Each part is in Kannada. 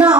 Now,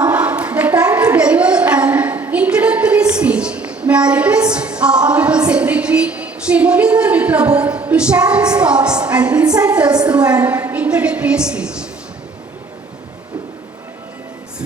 the time to deliver an introductory speech. May I request our Honorable Secretary, Sri Mulindra Viprabhu, to share his thoughts and insight us through an introductory speech.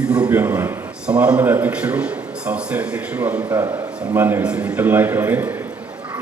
ಗುರುಭ್ಯೋ ನಮಃ ಸಮಾರಂಭದ ಅಧ್ಯಕ್ಷರು ಸಂಸ್ಥೆಯ ಅಧ್ಯಕ್ಷರು ಆದಂಥ ಸನ್ಮಾನ್ಯ ಶ್ರೀ ವಿಠಲ್ ನಾಯ್ಕ ಅವರೇ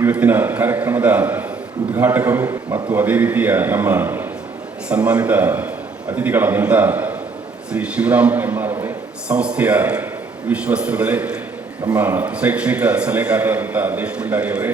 ಇವತ್ತಿನ ಕಾರ್ಯಕ್ರಮದ ಉದ್ಘಾಟಕರು ಮತ್ತು ಅದೇ ರೀತಿಯ ನಮ್ಮ ಸನ್ಮಾನಿತ ಅತಿಥಿಗಳಾದಂಥ ಶ್ರೀ ಶಿವರಾಮ್ ಎಂ ಆರ್ ಅವರೇ ಸಂಸ್ಥೆಯ ವಿಶ್ವಸ್ತ್ರಗಳೇ, ನಮ್ಮ ಶೈಕ್ಷಣಿಕ ಸಲಹೆಗಾರರಾದಂಥ ದೇಶ್ ಭಂಡಾರಿ ಅವರೇ,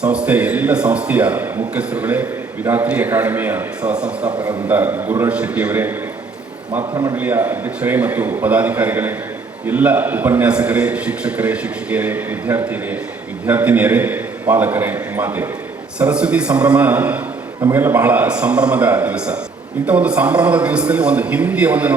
ಸಂಸ್ಥೆಯ ಎಲ್ಲ ಸಂಸ್ಥೆಯ ಮುಖ್ಯಸ್ಥರುಗಳೇ ವಿಧಾತ್ರಿ ಅಕಾಡೆಮಿಯ ಸಹ ಸಂಸ್ಥಾಪಕರಾದಂಥ ಗುರುರಾಜ್ ಶೆಟ್ಟಿಯವರೇ ಮಾತೃಮಂಡಳಿಯ ಅಧ್ಯಕ್ಷರೇ ಮತ್ತು ಪದಾಧಿಕಾರಿಗಳೇ, ಎಲ್ಲ ಉಪನ್ಯಾಸಕರೇ, ಶಿಕ್ಷಕರೇ, ಶಿಕ್ಷಕಿಯರೇ, ವಿದ್ಯಾರ್ಥಿಯರೇ, ವಿದ್ಯಾರ್ಥಿನಿಯರೇ, ಪಾಲಕರೇ, ಮಾತೆ. ಸರಸ್ವತಿ ಸಂಭ್ರಮ ನಮಗೆಲ್ಲ ಬಹಳ ಸಂಭ್ರಮದ ದಿವಸ. ಇಂಥ ಒಂದು ಸಂಭ್ರಮದ ದಿವಸದಲ್ಲಿ ಒಂದು ಹಿಂದಿಯ ಒಂದು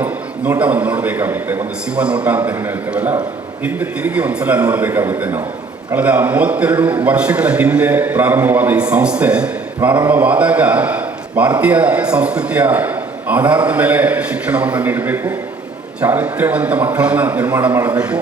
ನೋಟ ಒಂದು ನೋಡಬೇಕಾಗುತ್ತೆ. ಒಂದು ಶಿವ ನೋಟ ಅಂತ ಏನು ಹೇಳ್ತೇವಲ್ಲ, ಹಿಂದೆ ತಿರುಗಿ ಒಂದ್ಸಲ ನೋಡಬೇಕಾಗುತ್ತೆ ನಾವು. ಕಳೆದ ಮೂವತ್ತೆರಡು ವರ್ಷಗಳ ಹಿಂದೆ ಪ್ರಾರಂಭವಾದ ಈ ಸಂಸ್ಥೆ ಪ್ರಾರಂಭವಾದಾಗ ಭಾರತೀಯ ಸಂಸ್ಕೃತಿಯ ಆಧಾರದ ಮೇಲೆ ಶಿಕ್ಷಣವನ್ನು ನೀಡಬೇಕು, ಚಾರಿತ್ರ್ಯವಂತ ಮಕ್ಕಳನ್ನು ನಿರ್ಮಾಣ ಮಾಡಬೇಕು,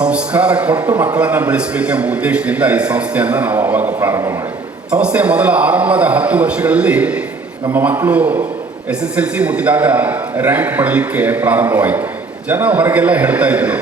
ಸಂಸ್ಕಾರ ಕೊಟ್ಟು ಮಕ್ಕಳನ್ನ ಬೆಳೆಸಬೇಕೆಂಬ ಉದ್ದೇಶದಿಂದ ಈ ಸಂಸ್ಥೆಯನ್ನು ನಾವು ಆವಾಗ ಪ್ರಾರಂಭ ಮಾಡಿದ್ವಿ. ಸಂಸ್ಥೆಯ ಮೊದಲ ಆರಂಭದ ಹತ್ತು ವರ್ಷಗಳಲ್ಲಿ ನಮ್ಮ ಮಕ್ಕಳು ಎಸ್ ಎಸ್ ಎಲ್ ಸಿ ಮುಟ್ಟಿದಾಗ ರ್ಯಾಂಕ್ ಪಡಲಿಕ್ಕೆ ಪ್ರಾರಂಭವಾಯಿತು. ಜನ ಹೊರಗೆಲ್ಲ ಹೇಳ್ತಾ ಇದ್ರು,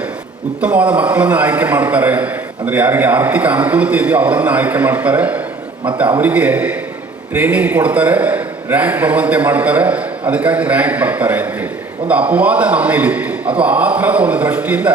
ಉತ್ತಮವಾದ ಮಕ್ಕಳನ್ನ ಆಯ್ಕೆ ಮಾಡ್ತಾರೆ. ಅಂದ್ರೆ ಯಾರಿಗೆ ಆರ್ಥಿಕ ಅನುಕೂಲತೆ ಇದೆಯೋ ಅವರನ್ನ ಆಯ್ಕೆ ಮಾಡ್ತಾರೆ. ಮತ್ತೆ ಅವರಿಗೆ ಟ್ರೈನಿಂಗ್ ಕೊಡ್ತಾರೆ ರ್ಯಾಂಕ್ ಬರುವಂತೆ ಮಾಡ್ತಾರೆ, ಅದಕ್ಕಾಗಿ ರ್ಯಾಂಕ್ ಬರ್ತಾರೆ ಅಂತ ಹೇಳಿ ಒಂದು ಅಪವಾದ ನಮ್ಮ ಮೇಲಿತ್ತು. ಅಥವಾ ಆ ಥರದ ಒಂದು ದೃಷ್ಟಿಯಿಂದ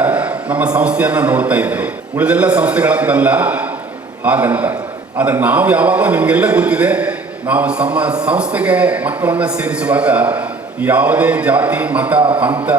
ನಮ್ಮ ಸಂಸ್ಥೆಯನ್ನ ನೋಡ್ತಾ ಇದ್ರು. ಉಳಿದೆಲ್ಲ ಸಂಸ್ಥೆಗಳಂತಲ್ಲ, ಹಾಗಂತ. ಆದ್ರೆ ನಾವು ಯಾವಾಗಲೂ ನಿಮ್ಗೆಲ್ಲ ಗೊತ್ತಿದೆ ನಾವು ನಮ್ಮ ಸಂಸ್ಥೆಗೆ ಮಕ್ಕಳನ್ನ ಸೇರಿಸುವಾಗ ಯಾವುದೇ ಜಾತಿ, ಮತ, ಪಂಥ,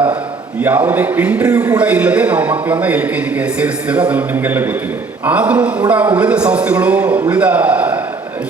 ಯಾವುದೇ ಇಂಟರ್ವ್ಯೂ ಕೂಡ ಇಲ್ಲದೆ ನಾವು ಮಕ್ಕಳನ್ನ ಎಲ್ ಕೆ ಜಿಗೆ ಸೇರಿಸ್ತೇವೆ ಅದನ್ನು ನಿಮಗೆಲ್ಲ ಗೊತ್ತಿದೆ. ಆದರೂ ಕೂಡ ಉಳಿದ ಸಂಸ್ಥೆಗಳು, ಉಳಿದ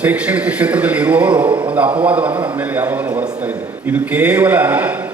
ಶೈಕ್ಷಣಿಕ ಕ್ಷೇತ್ರದಲ್ಲಿ ಇರುವವರು ಒಂದು ಅಪವಾದವನ್ನು ನಮ್ಮ ಮೇಲೆ ಯಾವಾಗಲೂ ಹೊರಿಸ್ತಾ ಇದ್ದಾರೆ ಇದು ಕೇವಲ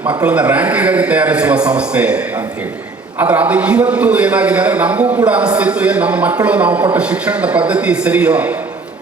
ಮಕ್ಕಳನ್ನ ರ್ಯಾಂಕಿಗಾಗಿ ತಯಾರಿಸುವ ಸಂಸ್ಥೆ ಅಂತ ಹೇಳಿ. ಆದ್ರೆ ಅದು ಇವತ್ತು ಏನಾಗಿದೆ ಅಂದ್ರೆ ನಮಗೂ ಕೂಡ ಅನಿಸ್ತಿತ್ತು, ಏನು ನಮ್ಮ ಮಕ್ಕಳು ನಾವು ಕೊಟ್ಟ ಶಿಕ್ಷಣದ ಪದ್ಧತಿ ಸರಿಯೋ,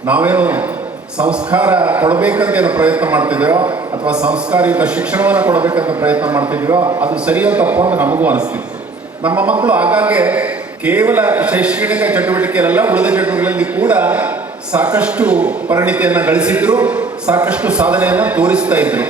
ನಾವೇನು ಸಂಸ್ಕಾರ ಕೊಡಬೇಕಂತ ಏನು ಪ್ರಯತ್ನ ಮಾಡ್ತಿದ್ದೀರೋ ಅಥವಾ ಸಂಸ್ಕಾರಯುತ ಶಿಕ್ಷಣವನ್ನು ಕೊಡಬೇಕಂತ ಪ್ರಯತ್ನ ಮಾಡ್ತಿದ್ದೀರೋ ಅದು ಸರಿಯೋ ತಪ್ಪು ಅಂತ ನಮಗೂ ಅನಿಸ್ತಿತ್ತು ನಮ್ಮ ಮಕ್ಕಳು ಆಗಾಗ್ಗೆ ಕೇವಲ ಶೈಕ್ಷಣಿಕ ಚಟುವಟಿಕೆಯಲ್ಲ, ಉಳಿದ ಚಟುವಟಿಕೆಗಳಲ್ಲಿ ಕೂಡ ಸಾಕಷ್ಟು ಪರಿಣಿತಿಯನ್ನು ಗಳಿಸಿದ್ರು, ಸಾಕಷ್ಟು ಸಾಧನೆಯನ್ನು ತೋರಿಸ್ತಾ ಇದ್ರು.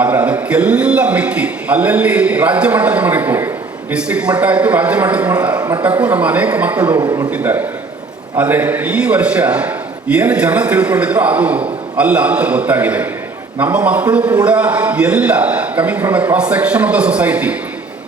ಆದ್ರೆ ಅದಕ್ಕೆಲ್ಲ ಮಿಕ್ಕಿ, ಅಲ್ಲಲ್ಲಿ ರಾಜ್ಯ ಮಟ್ಟದ ಮಟ್ಟಕ್ಕೆ ಡಿಸ್ಟ್ರಿಕ್ಟ್ ಮಟ್ಟ ಆಯಿತು, ರಾಜ್ಯ ಮಟ್ಟದ ಮಟ್ಟಕ್ಕೂ ನಮ್ಮ ಅನೇಕ ಮಕ್ಕಳು ಮುಟ್ಟಿದ್ದಾರೆ ಆದರೆ ಈ ವರ್ಷ ಏನು ಜನ ತಿಳ್ಕೊಂಡಿದ್ರು ಅದು ಅಲ್ಲ ಅಂತ ಗೊತ್ತಾಗಿದೆ. ನಮ್ಮ ಮಕ್ಕಳು ಕೂಡ ಎಲ್ಲ coming from a cross section of the society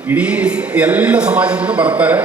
ಇಡೀ ಎಲ್ಲ ಸಮಾಜದಿಂದ ಬರ್ತಾರೆ.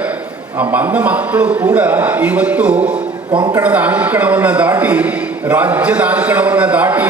ಆ, ಬಂದ ಮಕ್ಕಳು ಕೂಡ ಇವತ್ತು ಕೊಂಕಣದ ಅಂಕಣವನ್ನ ದಾಟಿ, ರಾಜ್ಯದ ಅಂಕಣವನ್ನ ದಾಟಿ,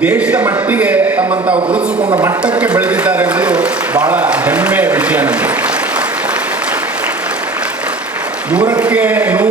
ದೇಶದ ಮಟ್ಟಿಗೆ ತಮ್ಮಂತ ಗುರುತಿಸಿಕೊಂಡ ಮಟ್ಟಕ್ಕೆ ಬೆಳೆದಿದ್ದಾರೆ ಎಂಬುದು ಬಹಳ ಹೆಮ್ಮೆಯ ವಿಷಯ ನಮಗೆ. ನೂರಕ್ಕೆ ನೂರು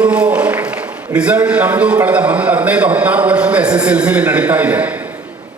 ರಿಸಲ್ಟ್ ನಮ್ದು ಕಳೆದ ಹದಿನೈದು, ಹದಿನಾರು ವರ್ಷದ ಎಸ್ ಎಸ್ ಎಲ್ ಸಿಲಿ ನಡೀತಾ ಇದೆ.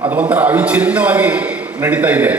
ಅದು ಒಂಥರ ಅವಿಚ್ಛಿನ್ನವಾಗಿ ನಡೀತಾ ಇದೆ.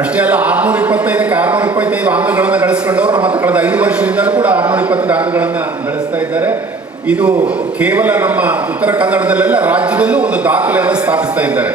ಅಷ್ಟೇ ಅಲ್ಲ, ಆರ್ನೂರ ಇಪ್ಪತ್ತೈದಕ್ಕೆ ಆರ್ನೂರ ಇಪ್ಪತ್ತೈದು ಅಂಕಗಳನ್ನು ಗಳಿಸ್ಕೊಂಡವರು ನಮ್ಮ ಕಳೆದ ಐದು ವರ್ಷದಿಂದಲೂ ಕೂಡ ಆರ್ನೂರ ಇಪ್ಪತ್ತೈದು ಅಂಕಗಳನ್ನು ಗಳಿಸ್ತಾ ಇದ್ದಾರೆ. ಇದು ಕೇವಲ ನಮ್ಮ ಉತ್ತರ ಕನ್ನಡದಲ್ಲೆಲ್ಲ ರಾಜ್ಯದಲ್ಲೂ ಒಂದು ದಾಖಲೆಯನ್ನು ಸ್ಥಾಪಿಸ್ತಾ ಇದ್ದಾರೆ.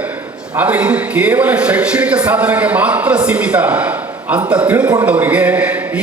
ಆದರೆ ಇದು ಕೇವಲ ಶೈಕ್ಷಣಿಕ ಸಾಧನೆಗೆ ಮಾತ್ರ ಸೀಮಿತ ಅಂತ ತಿಳ್ಕೊಂಡವರಿಗೆ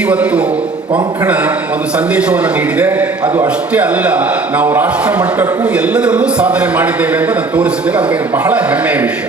ಇವತ್ತು ಕೊಂಕಣ ಒಂದು ಸಂದೇಶವನ್ನು ನೀಡಿದೆ. ಅದು ಅಷ್ಟೇ ಅಲ್ಲ, ನಾವು ರಾಷ್ಟ್ರ ಮಟ್ಟಕ್ಕೂ ಎಲ್ಲದರಲ್ಲೂ ಸಾಧನೆ ಮಾಡಿದ್ದೇವೆ ಅಂತ ನಾನು ತೋರಿಸಿದ್ದೇವೆ ಅದಕ್ಕೆ ಬಹಳ ಹೆಮ್ಮೆಯ ವಿಷಯ.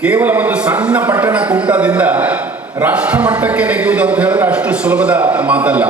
ಕೇವಲ ಒಂದು ಸಣ್ಣ ಪಟ್ಟಣ ಕೂಟದಿಂದ ರಾಷ್ಟ್ರ ಮಟ್ಟಕ್ಕೆ ನೆಗೆಯುವುದು ಅಂತ ಹೇಳಿದ್ರೆ ಅಷ್ಟು ಸುಲಭದ ಮಾತಲ್ಲ.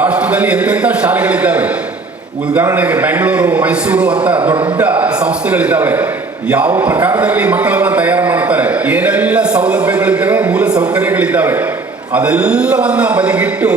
ರಾಷ್ಟ್ರದಲ್ಲಿ ಎಂತೆಂಥ ಶಾಲೆಗಳಿದ್ದಾವೆ? ಉದಾಹರಣೆಗೆ ಬೆಂಗಳೂರು, ಮೈಸೂರು ಅಂತ ದೊಡ್ಡ ಸಂಸ್ಥೆಗಳಿದ್ದಾವೆ. ಯಾವ ಪ್ರಕಾರದಲ್ಲಿ ಮಕ್ಕಳನ್ನ ತಯಾರು ಮಾಡ್ತಾರೆ? ಏನೆಲ್ಲ ಸೌಲಭ್ಯಗಳಿದ್ದಾವೆ? ಮೂಲ ಸೌಕರ್ಯಗಳಿದ್ದಾವೆ? ಅದೆಲ್ಲವನ್ನ ಬದಿಗಿಟ್ಟು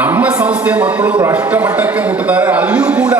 ನಮ್ಮ ಸಂಸ್ಥೆಯ ಮಕ್ಕಳು ರಾಷ್ಟ್ರ ಮಟ್ಟಕ್ಕೆ ಮುಟ್ಟುತ್ತಾರೆ ಅಲ್ಲಿಯೂ ಕೂಡ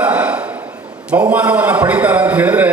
ಬಹುಮಾನವನ್ನು ಪಡಿತಾರೆ ಅಂತ ಹೇಳಿದ್ರೆ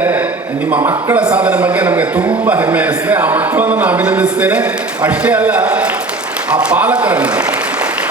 ನಿಮ್ಮ ಮಕ್ಕಳ ಸಾಧನೆ ಬಗ್ಗೆ ನಮಗೆ ತುಂಬಾ ಹೆಮ್ಮೆ ಅನಿಸ್ತದೆ ಆ ಮಕ್ಕಳನ್ನು ನಾನು ಅಭಿನಂದಿಸ್ತೇನೆ. ಅಷ್ಟೇ ಅಲ್ಲ, ಆ ಪಾಲಕರನ್ನ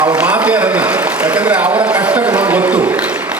ಅವ್ರ ಮಾತೆಯರನ್ನ, ಯಾಕಂದ್ರೆ ಅವರ ಕಷ್ಟ ನಮ್ಗೆ ಗೊತ್ತು.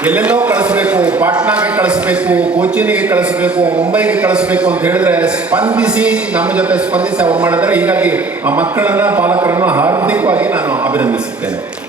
ಎಲ್ಲೆಲ್ಲೋ ಕಳಿಸ್ಬೇಕು, ಪಾಟ್ನಾಗೆ ಕಳಿಸ್ಬೇಕು ಕೋಚಿನಿಗೆ ಕಳಿಸ್ಬೇಕು, ಮುಂಬೈಗೆ ಕಳಿಸ್ಬೇಕು ಅಂತ ಹೇಳಿದ್ರೆ ಸ್ಪಂದಿಸಿ, ನಮ್ಮ ಜೊತೆ ಸ್ಪಂದಿಸಿ ಅವ್ರು ಮಾಡಿದ್ರೆ ಹೀಗಾಗಿ ಆ ಮಕ್ಕಳನ್ನ, ಪಾಲಕರನ್ನು ಹಾರ್ದಿಕವಾಗಿ ನಾನು ಅಭಿನಂದಿಸುತ್ತೇನೆ.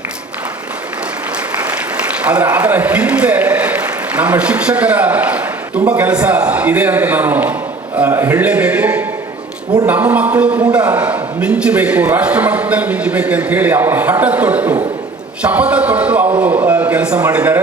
ಆದ್ರೆ ಅದರ ಹಿಂದೆ ನಮ್ಮ ಶಿಕ್ಷಕರ ತುಂಬ ಕೆಲಸ ಇದೆ ಅಂತ ನಾನು ಹೇಳಲೇಬೇಕು. ಕೂಡ ನಮ್ಮ ಮಕ್ಕಳು ಕೂಡ ಮಿಂಚಬೇಕು, ರಾಷ್ಟ್ರ ಮಟ್ಟದಲ್ಲಿ ಮಿಂಚಬೇಕು ಅಂತ ಹೇಳಿ ಅವರ ಹಠ ತೊಟ್ಟು ಶಪಥ ತೊಟ್ಟು ಅವರು ಕೆಲಸ ಮಾಡಿದ್ದಾರೆ.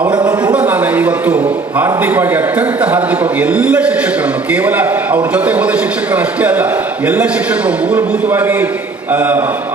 ಅವರನ್ನು ಕೂಡ ನಾನು ಇವತ್ತು ಹಾರ್ದಿಕವಾಗಿ, ಅತ್ಯಂತ ಹಾರ್ದಿಕವಾಗಿ ಎಲ್ಲ ಶಿಕ್ಷಕರನ್ನು, ಕೇವಲ ಅವ್ರ ಜೊತೆ ಹೋದ ಶಿಕ್ಷಕರನ್ನು ಅಷ್ಟೇ ಅಲ್ಲ, ಎಲ್ಲ ಶಿಕ್ಷಕರು ಮೂಲಭೂತವಾಗಿ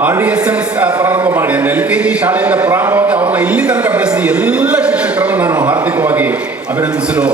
ಆರ್ ಡಿ ಎಸ್ ಎಂ ಪ್ರಾರಂಭ ಮಾಡಿ, ಅಂದರೆ ಎಲ್ ಕೆ ಜಿ ಶಾಲೆಯಿಂದ ಪ್ರಾರಂಭವಾಗಿ ಅವ್ರನ್ನ ಇಲ್ಲಿ ತನಕ ಬೆಳೆಸಿದ ಎಲ್ಲ ಶಿಕ್ಷಕರನ್ನು ನಾನು ಹಾರ್ದಿಕವಾಗಿ ಅಭಿನಂದಿಸಲು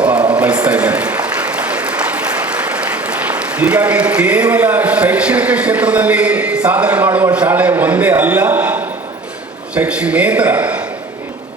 ಬಯಸ್ತಾ ಇದ್ದೇನೆ. ಹೀಗಾಗಿ ಕೇವಲ ಶೈಕ್ಷಣಿಕ ಕ್ಷೇತ್ರದಲ್ಲಿ ಸಾಧನೆ ಮಾಡುವ ಶಾಲೆ ಒಂದೇ ಅಲ್ಲ ಶೈಕ್ಷಣಿಕೇತರ.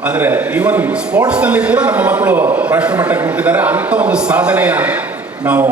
ಅಂದ್ರೆ ಈವನ್ ಸ್ಪೋರ್ಟ್ಸ್ನಲ್ಲಿ ಕೂಡ ನಮ್ಮ ಮಕ್ಕಳು ರಾಷ್ಟ್ರ ಮಟ್ಟಕ್ಕೆ ಮುಟ್ಟಿದ್ದಾರೆ ಅಂತ ಒಂದು ಸಾಧನೆಯ ನಾವು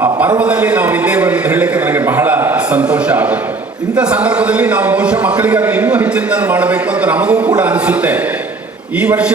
ಆ ಪರ್ವದಲ್ಲಿ ನಾವು ಇದ್ದೇವೆ ಅಂತ ಹೇಳಲಿಕ್ಕೆ ನನಗೆ ಬಹಳ ಸಂತೋಷ ಆಗುತ್ತೆ. ಇಂಥ ಸಂದರ್ಭದಲ್ಲಿ ನಾವು ಬಹುಶಃ ಮಕ್ಕಳಿಗಾಗಿ ಇನ್ನೂ ಹೆಚ್ಚಿನ ಮಾಡಬೇಕು ಅಂತ ನಮಗೂ ಕೂಡ ಅನಿಸುತ್ತೆ. ಈ ವರ್ಷ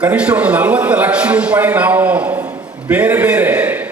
ಕನಿಷ್ಠ ಒಂದು ನಲವತ್ತು ಲಕ್ಷ ರೂಪಾಯಿ ನಾವು ಬೇರೆ ಬೇರೆ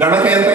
ಗಣಕಯಂತ್ರ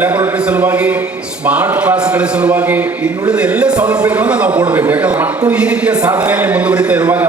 ಲ್ಯಾಬೋರೇಟರಿ ಸಲುವಾಗಿ ಸ್ಮಾರ್ಟ್ ಕ್ಲಾಸ್ಗಳ ಸಲುವಾಗಿ, ಇನ್ನುಳಿದ ಎಲ್ಲ ಸೌಲಭ್ಯಗಳನ್ನು ನಾವು ಕೊಡಬೇಕು. ಯಾಕಂದ್ರೆ ಮಕ್ಕಳು ಈ ರೀತಿಯ ಸಾಧನೆಯಲ್ಲಿ ಮುಂದುವರಿತಾ ಇರುವಾಗ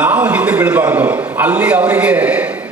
ನಾವು ಹಿಂದೆ ಬೀಳಬಾರದು. ಅಲ್ಲಿ ಅವರಿಗೆ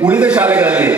ಉಳಿದ ಶಾಲೆಗಳಲ್ಲಿ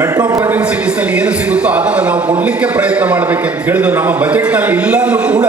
ಮೆಟ್ರೋಪಾಲಿಟನ್ ಸಿಟೀಸ್ನಲ್ಲಿ ಏನು ಸಿಗುತ್ತೋ ಅದನ್ನು ನಾವು ಕೊಡ್ಲಿಕ್ಕೆ ಪ್ರಯತ್ನ ಮಾಡಬೇಕಂತ ಹೇಳಿದ್ರು. ನಮ್ಮ ಬಜೆಟ್ನಲ್ಲಿ ಇಲ್ಲ ಅಂದ್ರೂ ಕೂಡ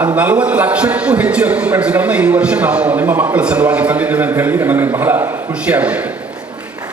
ಅದು ನಲವತ್ತು ಲಕ್ಷಕ್ಕೂ ಹೆಚ್ಚು ಎಕ್ವಿಪ್ಮೆಂಟ್ಸ್ಗಳನ್ನ ಈ ವರ್ಷ ನಾವು ನಿಮ್ಮ ಮಕ್ಕಳ ಸಲುವಾಗಿ ತಂದಿದ್ದೇವೆ ಅಂತ ಹೇಳಿದ್ರೆ ನನಗೆ ಬಹಳ ಖುಷಿಯಾಗುತ್ತೆ.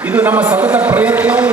ಇದು ನಮ್ಮ ಸತತ ಪ್ರಯತ್ನವೂ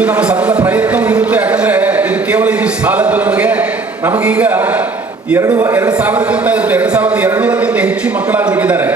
ಇದು ನಮ್ಮ ಸತತ ಪ್ರಯತ್ನ ಇರುತ್ತೆ. ಯಾಕಂದ್ರೆ ಇದು ಕೇವಲ ಇದು ಸಾಲದ್ದು ನಮಗೆ. ನಮಗೀಗ ಎರಡು ಎರಡು ಸಾವಿರಕ್ಕಿಂತ ಎರಡು ಸಾವಿರದ ಎರಡುನೂರಕ್ಕಿಂತ ಹೆಚ್ಚು ಮಕ್ಕಳಾಗ್ಬಿಟ್ಟಿದ್ದಾರೆ.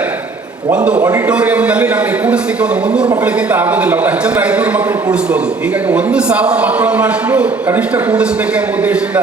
ಒಂದು ಆಡಿಟೋರಿಯಂನಲ್ಲಿ ನಮಗೆ ಕೂಡಿಸ್ಲಿಕ್ಕೆ ಒಂದು ಮುನ್ನೂರು ಮಕ್ಕಳಿಗಿಂತ ಆಗೋದಿಲ್ಲ. ಒಂದು ಹೆಚ್ಚಂದ್ರೆ ಐನೂರು ಮಕ್ಕಳು ಕೂಡಿಸ್ಬೋದು. ಹೀಗಾಗಿ ಒಂದು ಸಾವಿರ ಮಕ್ಕಳನ್ನಷ್ಟು ಕನಿಷ್ಠ ಕೂಡಿಸಬೇಕೆಂಬ ಉದ್ದೇಶದಿಂದ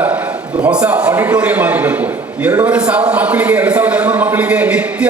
ಹೊಸ ಆಡಿಟೋರಿಯಂ ಆಗಬೇಕು. ಎರಡೂವರೆ ಸಾವಿರ ಮಕ್ಕಳಿಗೆ, ಎರಡು ಸಾವಿರದ ಎರಡುನೂರು ಮಕ್ಕಳಿಗೆ ನಿತ್ಯ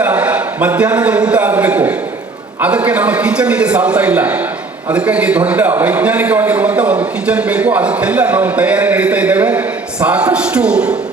ಮಧ್ಯಾಹ್ನದ ಊಟ ಆಗಬೇಕು. ಅದಕ್ಕೆ ನಮ್ಮ ಕಿಚನ್ ಈಗ ಸಾಲ್ತಾ ಇಲ್ಲ. ಅದಕ್ಕಾಗಿ ದೊಡ್ಡ ವೈಜ್ಞಾನಿಕವಾಗಿರುವಂಥ ಒಂದು ಕಿಚನ್ ಬೇಕು. ಅದಕ್ಕೆಲ್ಲ ನಾವು ತಯಾರಿ ನಡೀತಾ ಇದ್ದೇವೆ. ಸಾಕಷ್ಟು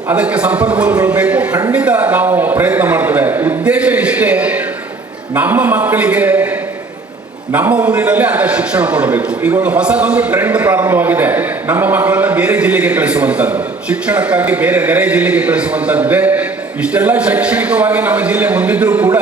ಅದಕ್ಕೆ ಸಂಪನ್ಮೂಲಗಳು ಬೇಕು. ಖಂಡಿತ ನಾವು ಪ್ರಯತ್ನ ಮಾಡ್ತೇವೆ. ಉದ್ದೇಶ ಇಷ್ಟೇ. ನಮ್ಮ ಮಕ್ಕಳಿಗೆ ನಮ್ಮ ಊರಿನಲ್ಲೇ ಅಂತ ಶಿಕ್ಷಣ ಕೊಡಬೇಕು. ಈಗ ಒಂದು ಹೊಸದೊಂದು ಟ್ರೆಂಡ್ ಪ್ರಾರಂಭವಾಗಿದೆ. ನಮ್ಮ ಮಕ್ಕಳನ್ನ ಬೇರೆ ಜಿಲ್ಲೆಗೆ ಕಳಿಸುವಂತದ್ದು. ಶಿಕ್ಷಣಕ್ಕಾಗಿ ಬೇರೆ ನೆರೆ ಜಿಲ್ಲೆಗೆ ಕಳಿಸುವಂತದ್ದೇ. ಇಷ್ಟೆಲ್ಲ ಶೈಕ್ಷಣಿಕವಾಗಿ ನಮ್ಮ ಜಿಲ್ಲೆ ಮುಂದಿದ್ರೂ ಕೂಡ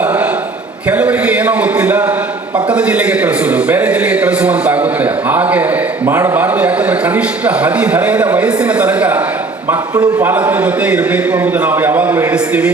ಕೆಲವರಿಗೆ ಏನೋ ಗೊತ್ತಿಲ್ಲ. ಪಕ್ಕದ ಜಿಲ್ಲೆಗೆ ಕಳಿಸೋದು, ಬೇರೆ ಜಿಲ್ಲೆಗೆ ಕಳಿಸುವಂತ ಆಗುತ್ತೆ ಹಾಗೆ ಮಾಡಬಾರದು, ಯಾಕಂದ್ರೆ ಕನಿಷ್ಠ ಹದಿಹರೆಯದ ವಯಸ್ಸಿನ ತನಕ ಮಕ್ಕಳು ಪಾಲಕರ ಜೊತೆ ಇರಬೇಕು ಎಂಬುದು ನಾವು ಯಾವಾಗಲೂ ಎಣಿಸ್ತೀವಿ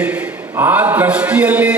ಆ ದೃಷ್ಟಿಯಲ್ಲಿ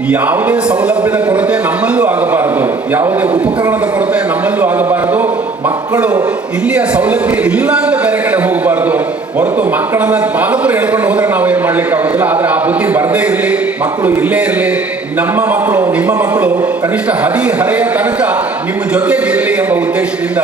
ಯಾವುದೇ ಸೌಲಭ್ಯದ ಕೊರತೆ ನಮ್ಮಲ್ಲೂ ಆಗಬಾರದು. ಯಾವುದೇ ಉಪಕರಣದ ಕೊರತೆ ನಮ್ಮಲ್ಲೂ ಆಗಬಾರದು. ಮಕ್ಕಳು ಇಲ್ಲಿಯ ಸೌಲಭ್ಯ ಇಲ್ಲ ಅಂತ ಬೇರೆ ಕಡೆ ಹೋಗಬಾರದು. ಹೊರತು ಮಕ್ಕಳನ್ನ ಪಾಲಕರು ಹೇಳ್ಕೊಂಡು ಹೋದ್ರೆ ನಾವು ಏನ್ ಮಾಡ್ಲಿಕ್ಕೆ ಆಗುದಿಲ್ಲ ಆದ್ರೆ ಆ ಬುದ್ಧಿ ಬರದೇ ಇರಲಿ, ಮಕ್ಕಳು ಇಲ್ಲೇ ಇರಲಿ, ನಮ್ಮ ಮಕ್ಕಳು, ನಿಮ್ಮ ಮಕ್ಕಳು ಕನಿಷ್ಠ ಹದಿ ಹರೆಯ ತನಕ ನಿಮ್ಮ ಜೊತೆಗೆ ಇರಲಿ ಎಂಬ ಉದ್ದೇಶದಿಂದ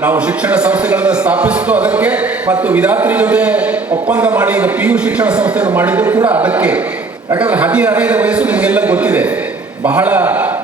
ನಾವು ಶಿಕ್ಷಣ ಸಂಸ್ಥೆಗಳನ್ನು ಸ್ಥಾಪಿಸಿತು ಅದಕ್ಕೆ. ಮತ್ತು ವಿಧಾತ್ರಿ ಜೊತೆ ಒಪ್ಪಂದ ಮಾಡಿ ಪಿ ಯು ಶಿಕ್ಷಣ ಸಂಸ್ಥೆಯನ್ನು ಮಾಡಿದ್ರು ಕೂಡ ಅದಕ್ಕೆ. ಯಾಕಂದ್ರೆ ಹದಿಹರೆಯದ ವಯಸ್ಸು ನಿಮಗೆಲ್ಲ ಗೊತ್ತಿದೆ. ಬಹಳ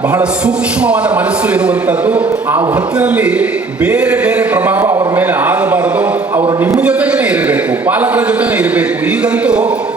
ಬಹಳ ಸೂಕ್ಷ್ಮವಾದ ಮನಸ್ಸು ಇರುವಂತದ್ದು ಆ ಹೊತ್ತಿನಲ್ಲಿ ಬೇರೆ ಬೇರೆ ಪ್ರಭಾವ ಅವರ ಮೇಲೆ ಆಗಬಾರದು. ಅವರು ನಿಮ್ಮ ಜೊತೆಗೇನೆ ಇರಬೇಕು, ಪಾಲಕರ ಜೊತೆನೆ ಇರಬೇಕು. ಈಗಂತೂ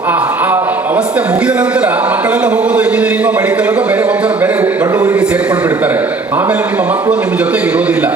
ಆ ಆ ಅವಸ್ಥೆ ಮುಗಿದ ನಂತರ ಮಕ್ಕಳೆಲ್ಲ ಹೋಗೋದು ಇಂಜಿನಿಯರಿಂಗೋ ಮೆಡಿಕಲ್ಗೋ ಬೇರೆ ಒಂಥರ ಬೇರೆ ದೊಡ್ಡ ಊರಿಗೆ ಸೇರ್ಕೊಂಡು ಬಿಡ್ತಾರೆ. ಆಮೇಲೆ ನಿಮ್ಮ ಮಕ್ಕಳು ನಿಮ್ಮ ಜೊತೆಗೆ ಇರೋದಿಲ್ಲ.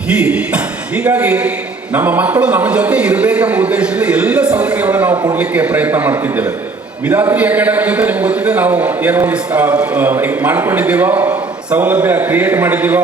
ಹೀ, ಹೀಗಾಗಿ ನಮ್ಮ ಮಕ್ಕಳು ನಮ್ಮ ಜೊತೆ ಇರಬೇಕೆಂಬ ಉದ್ದೇಶದಿಂದ ಎಲ್ಲ ಸೌಕರ್ಯಗಳನ್ನು ನಾವು ಕೊಡಲಿಕ್ಕೆ ಪ್ರಯತ್ನ ಮಾಡ್ತಿದ್ದೇವೆ. ವಿಧಾತ್ರಿ ಅಕಾಡೆಮಿ ಅಂತ ನಿಮ್ಗೆ ಗೊತ್ತಿದೆ, ನಾವು ಏನೋ ಮಾಡ್ಕೊಂಡಿದ್ದೀವೋ, ಸೌಲಭ್ಯ ಕ್ರಿಯೇಟ್ ಮಾಡಿದ್ದೀವ,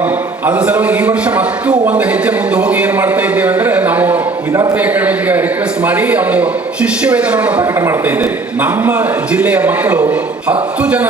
ಅದ್ರ ಸಲುವಾಗಿ ಈ ವರ್ಷ ಮತ್ತೂ ಒಂದು ಹೆಜ್ಜೆ ಮುಂದೆ ಹೋಗಿ ಏನು ಮಾಡ್ತಾ ಇದ್ದೇವೆ ಅಂದ್ರೆ ನಾವು ವಿಧಾತ್ರಿ ಅಕಾಡೆಮಿಗೆ ರಿಕ್ವೆಸ್ಟ್ ಮಾಡಿ ಒಂದು ಶಿಷ್ಯ ವೇತನವನ್ನು ಪ್ರಕಟ ಮಾಡ್ತಾ ಇದ್ದೇವೆ. ನಮ್ಮ ಜಿಲ್ಲೆಯ ಮಕ್ಕಳು ಹತ್ತು ಜನ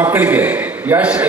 ಮಕ್ಕಳಿಗೆ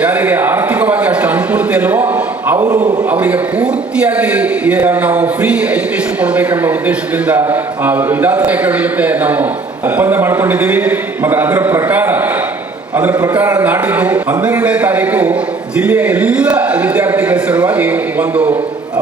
ಯಾರಿಗೆ ಆರ್ಥಿಕವಾಗಿ ಅಷ್ಟು ಅನುಕೂಲತೆ ಇಲ್ವೋ ಅವರು ಅವರಿಗೆ ಪೂರ್ತಿಯಾಗಿ ನಾವು ಫ್ರೀ ಎಜುಕೇಶನ್ ಕೊಡಬೇಕೆಂಬ ಉದ್ದೇಶದಿಂದ ಆ, ವಿಧಾತ್ರಿ ಜೊತೆ ನಾವು ಒಪ್ಪಂದ ಮಾಡ್ಕೊಂಡಿದ್ದೀವಿ. ಮತ್ತು ಅದರ ಪ್ರಕಾರ ಅದರ ಪ್ರಕಾರ ನಾಡಿದ್ದು ಹನ್ನೆರಡನೇ ತಾರೀಕು ಜಿಲ್ಲೆಯ ಎಲ್ಲ ವಿದ್ಯಾರ್ಥಿಗಳ ಸಲುವಾಗಿ ಒಂದು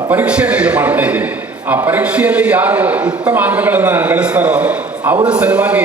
ಪರೀಕ್ಷೆ ಪರೀಕ್ಷೆಯನ್ನು ಮಾಡ್ತಾ ಇದ್ದೀವಿ. ಆ ಪರೀಕ್ಷೆಯಲ್ಲಿ ಯಾರು ಉತ್ತಮ ಅಂಕಗಳನ್ನ ಗಳಿಸ್ತಾರೋ ಅವರ ಸಲುವಾಗಿ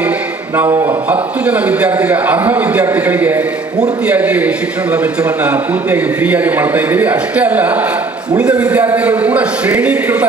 ನಾವು ಹತ್ತು ಜನ ವಿದ್ಯಾರ್ಥಿಗಳ, ಅರ್ಹ ವಿದ್ಯಾರ್ಥಿಗಳಿಗೆ ಪೂರ್ತಿಯಾಗಿ ಶಿಕ್ಷಣದ ವೆಚ್ಚವನ್ನ ಪೂರ್ತಿಯಾಗಿ ಫ್ರೀಯಾಗಿ ಮಾಡ್ತಾ ಇದ್ದೀವಿ. ಅಷ್ಟೇ ಅಲ್ಲ, ಉಳಿದ ವಿದ್ಯಾರ್ಥಿಗಳು ಕೂಡ ಶ್ರೇಣೀಕೃತ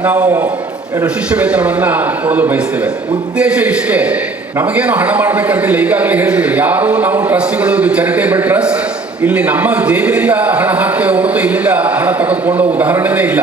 ನಾವು ಏನು ಶಿಷ್ಯ ವೇತನವನ್ನ ಕೊಡಲು ಬಯಸ್ತೇವೆ. ಉದ್ದೇಶ ಇಷ್ಟೇ. ನಮಗೇನು ಹಣ ಮಾಡ್ಬೇಕಂತಿಲ್ಲ. ಈಗಾಗಲೇ ಹೇಳಿದ್ವಿ. ಯಾರು ನಾವು ಟ್ರಸ್ಟ್ಗಳು ಚಾರಿಟೇಬಲ್ ಟ್ರಸ್ಟ್ ಇಲ್ಲಿ ನಮ್ಮ ಜೇಬಿನಿಂದ ಹಣ ಹಾಕ್ತೇವೆ ಹೊರತು ಇಲ್ಲಿಂದ ಹಣ ತೆಗೆದುಕೊಂಡು ಉದಾಹರಣೆನೇ ಇಲ್ಲ.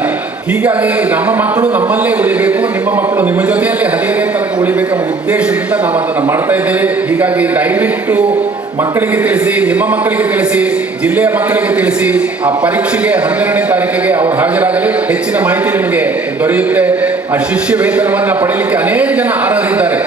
ಹೀಗಾಗಿ ನಮ್ಮ ಮಕ್ಕಳು ನಮ್ಮಲ್ಲೇ ಉಳಿಬೇಕು, ನಿಮ್ಮ ಮಕ್ಕಳು ನಿಮ್ಮ ಜೊತೆಯಲ್ಲಿ ಹದಿಹರೆಯ ತನಕ ಉಳಿಬೇಕೆಂಬ ಉದ್ದೇಶದಿಂದ ನಾವು ಅದನ್ನು ಮಾಡ್ತಾ ಇದ್ದೇವೆ. ಹೀಗಾಗಿ ದಯವಿಟ್ಟು ಮಕ್ಕಳಿಗೆ ತಿಳಿಸಿ, ನಿಮ್ಮ ಮಕ್ಕಳಿಗೆ ತಿಳಿಸಿ, ಜಿಲ್ಲೆಯ ಮಕ್ಕಳಿಗೆ ತಿಳಿಸಿ, ಆ ಪರೀಕ್ಷೆಗೆ ಹನ್ನೆರಡನೇ ತಾರೀಕಿಗೆ ಅವರು ಹಾಜರಾಗಲಿ. ಹೆಚ್ಚಿನ ಮಾಹಿತಿ ನಿಮಗೆ ದೊರೆಯುತ್ತೆ. ಆ ಶಿಷ್ಯ ವೇತನವನ್ನು ಪಡೆಯಲಿಕ್ಕೆ ಅನೇಕ ಜನ ಅರ್ಹರಿದ್ದಾರೆ.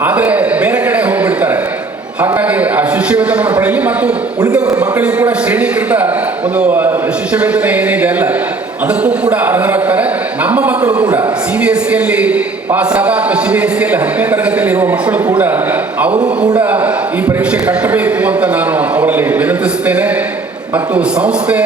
ಆದರೆ ಬೇರೆ ಕಡೆ ಹೋಗ್ಬಿಡ್ತಾರೆ. ಆ ಶಿಷ್ಯವೇತನವನ್ನು ಪಡೆಯಲಿ ಮತ್ತು ಉಳಿದ ಮಕ್ಕಳಿಗೂ ಕೂಡ ಶ್ರೇಣೀಕೃತ ಒಂದು ಶಿಷ್ಯ ಶಿಷ್ಯವೇತನ ಏನಿದೆ ಅಲ್ಲ, ಅದಕ್ಕೂ ಕೂಡ ಅರ್ಹರಾಗ್ತಾರೆ. ನಮ್ಮ ಮಕ್ಕಳು ಕೂಡ ಸಿ ಬಿ ಎಸ್ ಸಿಯಲ್ಲಿ ಪಾಸ್ ಆದ ಅಥವಾ ಸಿ ಬಿ ಎಸ್ ಸಿಯಲ್ಲಿ ಹತ್ತನೇ ತರಗತಿಯಲ್ಲಿ ಇರುವ ಮಕ್ಕಳು ಕೂಡ, ಅವರು ಕೂಡ ಈ ಪರೀಕ್ಷೆ ಕಟ್ಟಬೇಕು ಅಂತ ನಾನು ಅವರಲ್ಲಿ ವಿನಂತಿಸುತ್ತೇನೆ. ಮತ್ತು ಸಂಸ್ಥೆ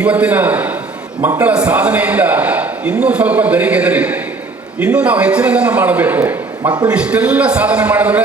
ಇವತ್ತಿನ ಮಕ್ಕಳ ಸಾಧನೆಯಿಂದ ಇನ್ನೂ ಸ್ವಲ್ಪ ಗರಿಗೆದರಿ. ಇನ್ನೂ ನಾವು ಹೆಚ್ಚಿನದನ್ನು ಮಾಡಬೇಕು. ಮಕ್ಕಳು ಇಷ್ಟೆಲ್ಲ ಸಾಧನೆ ಮಾಡಿದ್ರೆ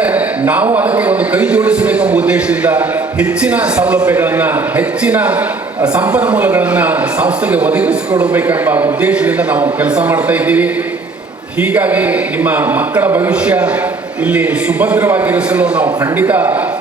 ನಾವು ಅದಕ್ಕೆ ಒಂದು ಕೈ ಜೋಡಿಸಬೇಕೆಂಬ ಉದ್ದೇಶದಿಂದ ಹೆಚ್ಚಿನ ಸೌಲಭ್ಯಗಳನ್ನು, ಹೆಚ್ಚಿನ ಸಂಪನ್ಮೂಲಗಳನ್ನು ಸಂಸ್ಥೆಗೆ ಒದಗಿಸಿಕೊಡಬೇಕೆಂಬ ಉದ್ದೇಶದಿಂದ ನಾವು ಕೆಲಸ ಮಾಡ್ತಾ ಇದ್ದೀವಿ. ಹೀಗಾಗಿ ನಿಮ್ಮ ಮಕ್ಕಳ ಭವಿಷ್ಯ ಇಲ್ಲಿ ಸುಭದ್ರವಾಗಿರಿಸಲು ನಾವು ಖಂಡಿತ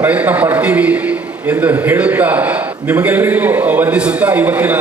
ಪ್ರಯತ್ನ ಪಡ್ತೀವಿ ಎಂದು ಹೇಳುತ್ತಾ ನಿಮಗೆಲ್ಲರಿಗೂ ವಂದಿಸುತ್ತಾ ಇವತ್ತಿನ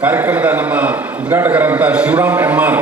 ಕಾರ್ಯಕ್ರಮದ ನಮ್ಮ ಉದ್ಘಾಟಕರಂತ ಶಿವರಾಮ್ ಎಂ ಆರ್,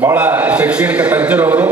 ಬಹಳ ಶೈಕ್ಷಣಿಕ ತಜ್ಞರವರು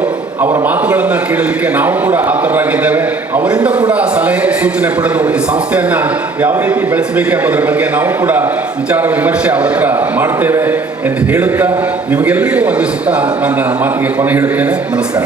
ಮಾತುಗಳನ್ನು ಕೇಳಲಿಕ್ಕೆ ನಾವು ಕೂಡ ಆತರಾಗಿದ್ದೇವೆ ಅವರಿಂದ ಕೂಡ ಸಲಹೆ, ಸೂಚನೆ ಪಡೆದು ಈ ಸಂಸ್ಥೆಯನ್ನ ಯಾವ ರೀತಿ ಬೆಳೆಸಬೇಕೆಂಬುದರ ಬಗ್ಗೆ ನಾವು ಕೂಡ ವಿಚಾರ, ವಿಮರ್ಶೆ ಅವರ ಹತ್ರ ಮಾಡ್ತೇವೆ ಎಂದು ಹೇಳುತ್ತಾ ನಿಮಗೆಲ್ಲರಿಗೂ ವಂದಿಸುತ್ತಾ ನನ್ನ ಮಾತಿಗೆ ಕೊನೆ ಹೇಳುತ್ತೇನೆ. ನಮಸ್ಕಾರ.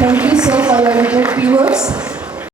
Thank you so.